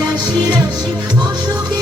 রাশি রাশি অশোকে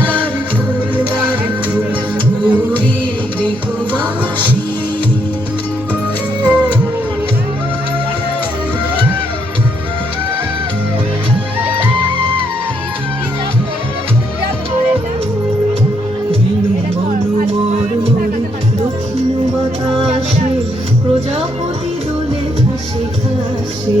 প্রজাপতি দোলে ভাসে ভাসে।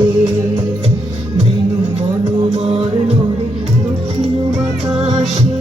বেনু মনোমর নড়ে দক্ষিণ বাতাসে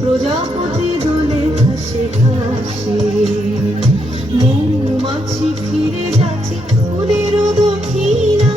প্রজাপতি দোলে ভাসে ভাসে। মৌমাছি ফিরে যাচ্ছে ফুলের দক্ষিণা।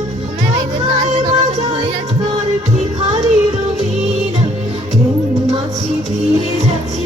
ভিখারির মৌমাছি ফিরে যাচ্ছে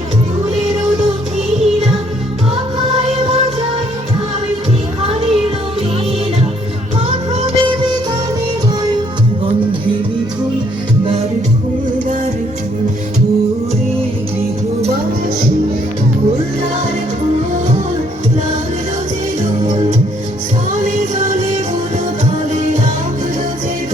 Lord.